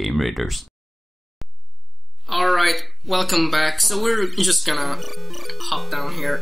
Game Raiders. Alright, welcome back. So we're just gonna hop down here.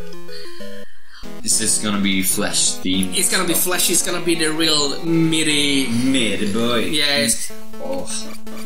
This is gonna be flesh themed. It's gonna be fleshy, it's gonna be the real meaty. mid boy. Yes. Oh,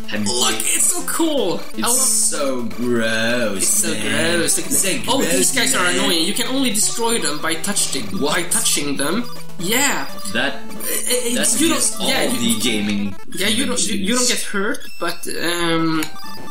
have you- look, it's so cool! It's love so gross. It's so man. gross. Look at So oh, gross, these guys are annoying. You can only destroy them by touching by touching them. Yeah. That Eh, eh, that's you against don't. all Yeah, you, the gaming. yeah. You don't. You, you don't get hurt, but um.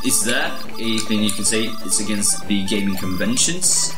Is that a thing you can say? It's against the gaming conventions.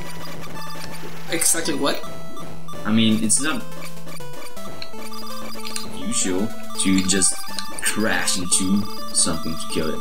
Exactly what? I mean, it's not usual to just crash into something to kill it.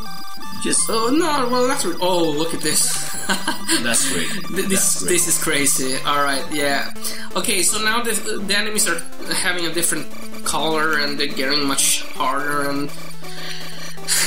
Just Oh no. Well, that's. Oh, look at this. that's great. This That's great. this is crazy. All right, yeah. Okay, so now the the enemies are having a different color and they're getting much harder and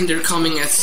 they're coming at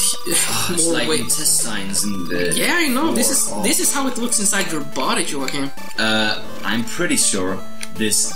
more like weight. intestines in the. Yeah, I know. This is floor. this is how it looks inside your body, Joachim. Uh, I'm pretty sure this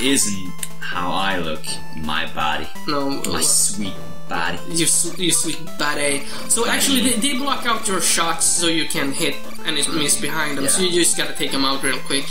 isn't how I look my body. No, uh, My sweet body. you su- you sweet bad So actually, they, they block out your shots so you can hit enemies behind them. So you just gotta take them out real quick.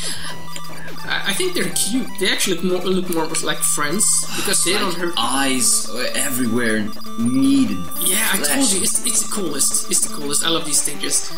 I I think they're cute. They actually look more, look more like friends because they don't hurt. Eyes everywhere, needed. Yeah, I told you, it's, it's the coolest. It's the coolest. I love these stages.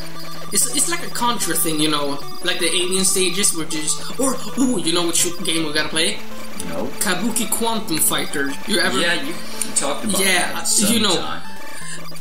It's, it's like a Contra thing, you know, like the alien stages where you just. Or, ooh, you know which game we gotta play? No. Kabuki Quantum Fighter. You ever. Yeah, you talked about Yeah, you know, sometime.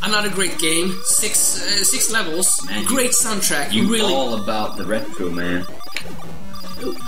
Another great game. Six uh, six levels. Man, you- great soundtrack. You really. all about the retro, man.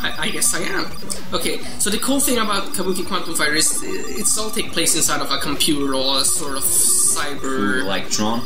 I, I guess I am. Okay, so the cool thing about Kabuki Quantum Fighter is uh, it's all take place inside of a computer or a sort of cyber. Like Tron.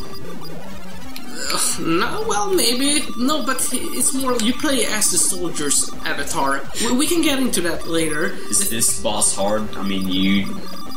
No, well, maybe. No, but it's more. You play as the soldier's avatar. We, we can get into that later. Is this boss hard? I mean, you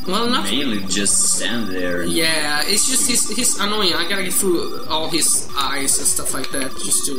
Well, not. mainly just stand there. and- Yeah, it's just he's, he's annoying. I gotta get through all his eyes and stuff like that just to.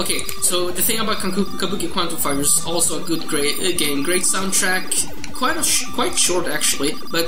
Okay, so the thing about Kabuki Quantum Fighter is also a good great uh, game, great soundtrack, quite a sh- quite short actually, but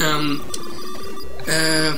um, uh,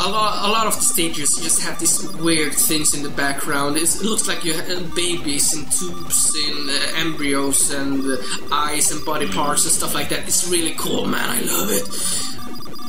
a lot a lot of the stages just have these weird things in the background. It's, it looks like you have babies in tubes, and uh, embryos, and uh, eyes and body parts and stuff like that. It's really cool, man. I love it.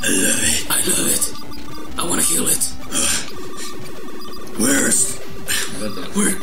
I love it. I love it. I want to kill it. Where's Where?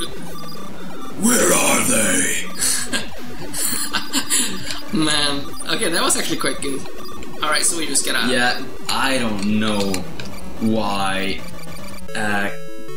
Where are they? Man. Okay, that was actually quite good. Alright, so we just get out. Yeah, I don't know why. Uh,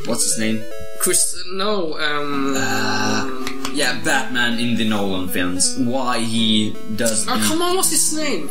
what's his name? Chris. No, um. Uh, yeah, Batman in the Nolan films. Why he does oh, come on, what's his name?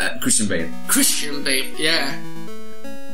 uh, Christian Bale, Christian Bale, yeah.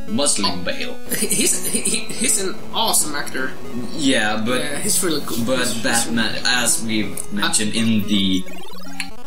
Muslim Bale. He's, he, he- he's an awesome actor. Yeah, but Yeah, he's really cool. but He's- he's- Batman, as we've mentioned in the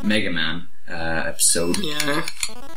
Mega Man uh, episode, Yeah.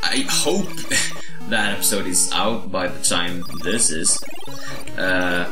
I hope that episode is out by the time this is. Uh,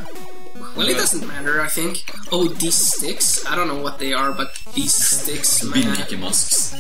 Well, it doesn't matter, I think. Oh, these sticks? I don't know what they are, but these sticks, man. Mickey Musks.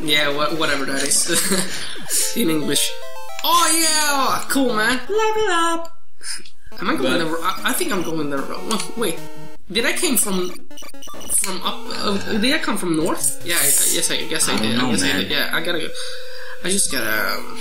Yeah, wha- whatever that is. In English. Oh, yeah! Cool, man. Level up. Am I going But- the wrong? I I think I'm going the wrong. oh, Wait, did I came from from up? Uh, did I come from north? Yeah, I, yes, I guess I, I did. know, I guess I man. did. Yeah, I gotta go. I just gotta. Um,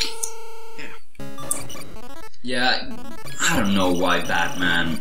Yeah, I don't know why Batman.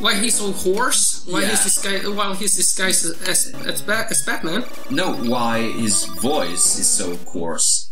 why he's so hoarse? Why Yeah. he's disguised? While he's disguised as as, Ba- as Batman? No, why his voice is so coarse.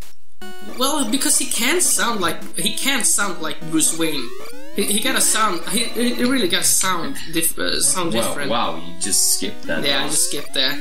Well, because he can't sound like he can't sound like Bruce Wayne. He, he gotta sound. He, he really gotta sound dif- uh, sound Wow, different. wow, you just skipped that. Yeah, I just skipped that.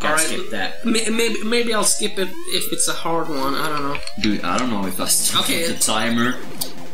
Gotta alright. skip that. May- Maybe maybe I'll skip it if it's a hard one. I don't know. Dude, I don't know if I started Okay. the timer.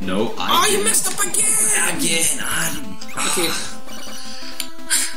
No, I Oh, you didn't. messed up again! again. I.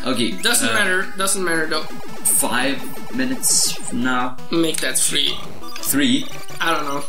Okay, Okay, doesn't uh, matter. Doesn't matter though. Five minutes from now. Make that three. Three. I don't know.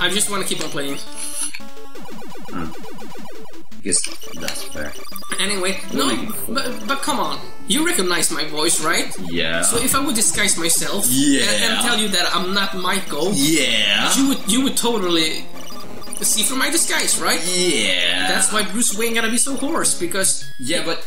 I just want to keep on playing. I guess that's fair. Anyway, We'll no, make it four. but but come on. You recognize my voice, right? Yeah. So if I would disguise myself Yeah. and, and tell you that I'm not Michael, yeah. you would you would totally see through my disguise, right? Yeah. That's why Bruce Wayne gotta be so hoarse because Yeah, but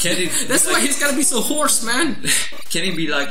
can it? that's why he's gotta be so hoarse, man. Can he be like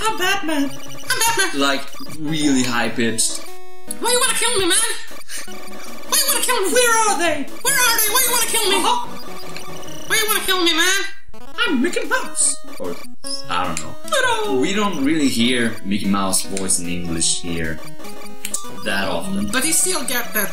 I'm Batman. I'm Batman. like really high pitched? Why you wanna kill me, man? Why you wanna kill me? Where are they? Where are they? Why you wanna kill me? Uh-huh. Why you wanna kill me, man? I'm Mickey Mouse. Or I don't know. Hello. Uh, we don't really hear Mickey Mouse voice in English here that often. But he still got that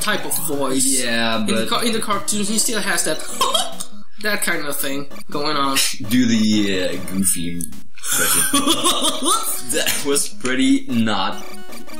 type of voice. Yeah, In the, but in the cartoons, he still has that that kind of thing going on. do the uh, goofy impression. that was pretty not.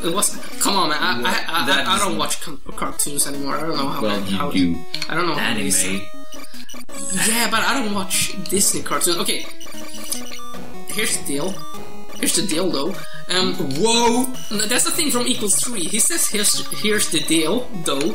It was. Come on, man. I, I, I, I, I don't watch cartoons anymore. I don't know how. Well, how you do I don't know how anime. Yeah, but I don't watch Disney cartoons. Okay. Here's the deal. Here's the deal, though. Um, Whoa! that's the thing from Equals Three. He says, "Here's here's the deal," though.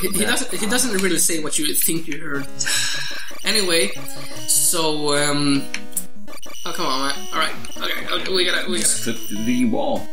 He, he doesn't. He doesn't really say what you think you heard. Anyway, so um. Oh come on, man. All right. Okay. okay we gotta. We gotta. clip to the wall.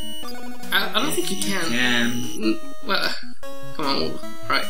I, I don't think you can. And Mm, Well, come on. Right.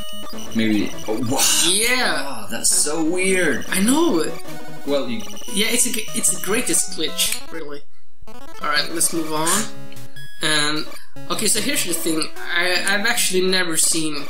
maybe. Oh, wow! Yeah. Oh, that's so weird. I know. Well, you Yeah, it's a, it's the greatest glitch, really. Alright, let's move on. And, okay, so here's the thing. I, I've actually never seen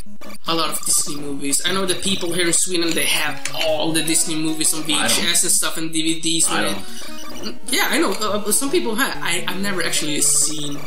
a lot of Disney movies. I know the people here in Sweden, they have all the Disney movies on VHS and stuff and DVDs. I it. Yeah, I know. Uh, uh, some people have. I, I've never actually seen.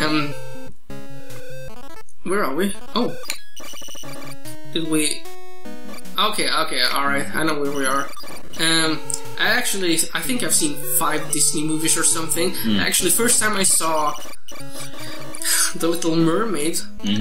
Um, where are we? Oh, did we? Okay, okay, all right. I know where we are. Um, I actually, I think I've seen five Disney movies or something. Actually, first time I saw The Little Mermaid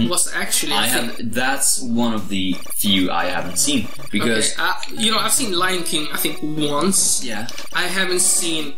was actually. I think- have. That's one of the few I haven't seen because. Okay, uh, you know, I've seen Lion King. I think once. Yeah. I haven't seen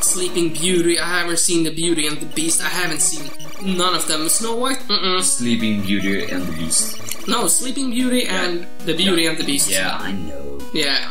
Sleeping Beauty. I haven't seen The Beauty and the Beast. I haven't seen none of them. Snow White? Mm-mm. Sleeping Beauty and the Beast. No, Sleeping Beauty and The Beauty Yeah. and the Beast. Yeah, I know. Yeah.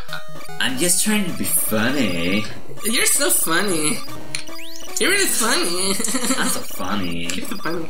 I'm just trying to be funny. You're so funny. You're really funny. That's so funny. You're so funny.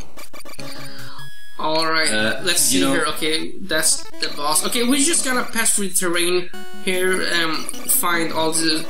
Alright, Uh, let's see know- here. Okay, that's the boss. Okay, we're just gonna pass through the terrain here, and find all the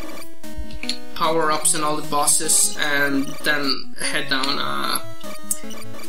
power ups and all the bosses, and then head down. Uh,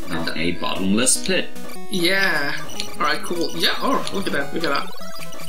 Now, a bottomless pit. yeah. Alright, cool. Yeah, oh, look at that. We got a,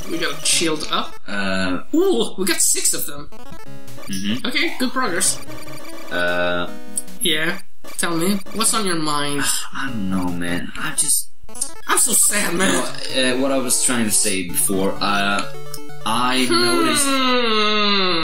we got a shield up. Uh, Ooh, we got six of them. Mhm. Okay, good progress. uh, Yeah. Tell me, what's on your mind? I don't know, man. I just. I'm so sad, man. Uh, what I was trying to say before, uh, I noticed.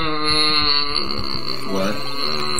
Hmm. What?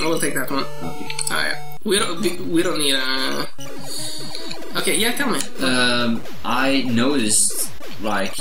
I will take that one. Okay. Alright. We don't we, we don't need a Okay, yeah, tell me. Um, I noticed like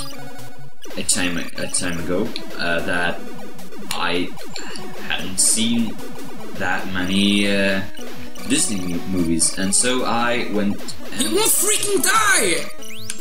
a time a time ago uh, that I hadn't seen that many uh, Disney movies, and so I went You will freaking die!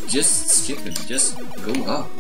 just skip it, just go up,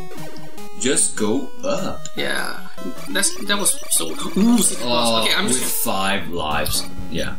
just go up. Yeah. That's that was so ooh, six. Okay, I'm with just five lives. Yeah.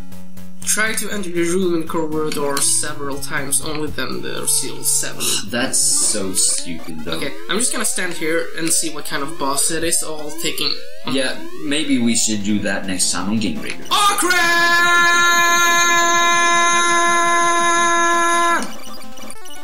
Try to enter the room in corridor several times, only then they're still seven. That's so stupid though. Okay, I'm just gonna stand here and see what kind of boss it is, all taking Yeah, maybe we should do that next time on Game Breaker. Oh crap!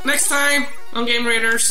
Next time on Game Raiders.